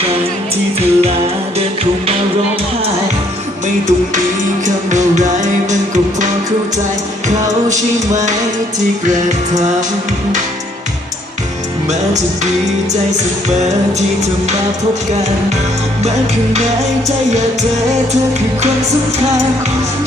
ครั้งที่เธอลาเดินเข้ามาร้องไห้ ไม่ต้องมีคำอะไรมันก็พอเข้าใจ เขาใช่ไหมที่กระทำแม้จะดีใจเสมอที่เธอมาพบกันแม้ข้างในใจอยากเจอเธอคือคนสำคัญ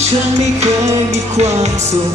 ฉันไม่เคยมีความสุข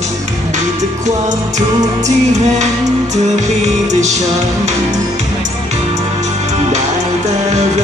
มีแต่ความทุกข์ที่เห็นเธอมีแต่ฉัน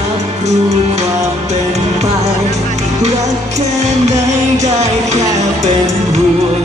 รับรู้ความเป็นไป รักแค่ไหนได้แค่เป็นห่วง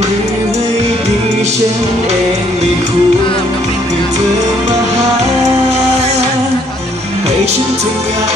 หรือให้ดีฉันเองไม่ควรให้เธอมาหา ให้ฉันจะเหงา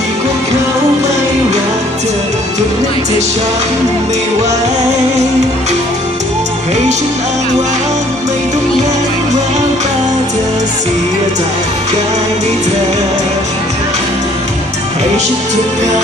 ดีกว่าเขาไม่รักเธอตรงนั้นเธอฉันไม่ไหวให้ฉันอ้างว้างไม่ต้องเห็นแววตาเธอเสียใจได้ไหมเธอ ให้ฉันทุกเหงา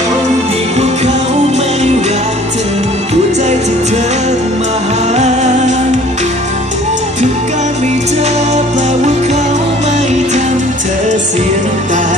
ดีกว่าเขาไม่รักเธอหัวใจที่เธอมาหาถึงการไม่เจอแปลว่าเขาไม่ทำเธอเสียน้ำตา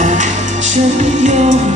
ฉันยอม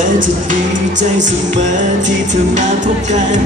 ม้จะดีใจเสมอที่เธอมาพบกัน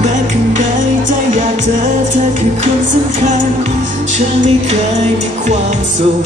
แม้ข้างในใจอยากเจอเธอคือคนสำคัญ ฉันไม่เคยมีความสุข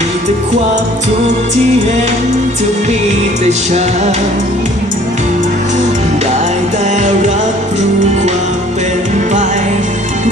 มีแต่ความทุกข์ที่เห็นเธอมีแต่ฉันได้แต่รับรู้ความเป็นไป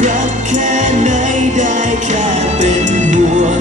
รักแค่ไหนได้แค่เป็นห่วง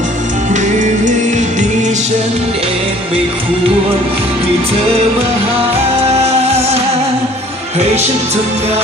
หรือให้ดีฉันเอง ไม่ควรให้เธอมาหา ให้ฉันทำเหงา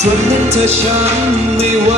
ทนนั้นเธอฉันไม่ไหว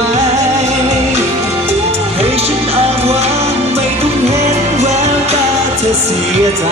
ให้ฉันอ้างว้างไม่ต้องเห็นแววตาเธอเสียใจ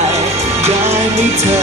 ได้ไหมเธอ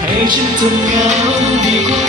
ให้ฉันทนเหงาดีกว่า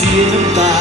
สียน้ำตา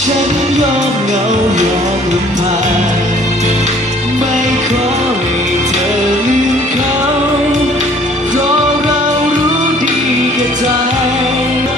ฉันยอมเหงายอมลำพานไม่ขอให้เธอลืมเขา เพราะเรารู้ดีกับใจ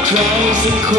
ใครสักคน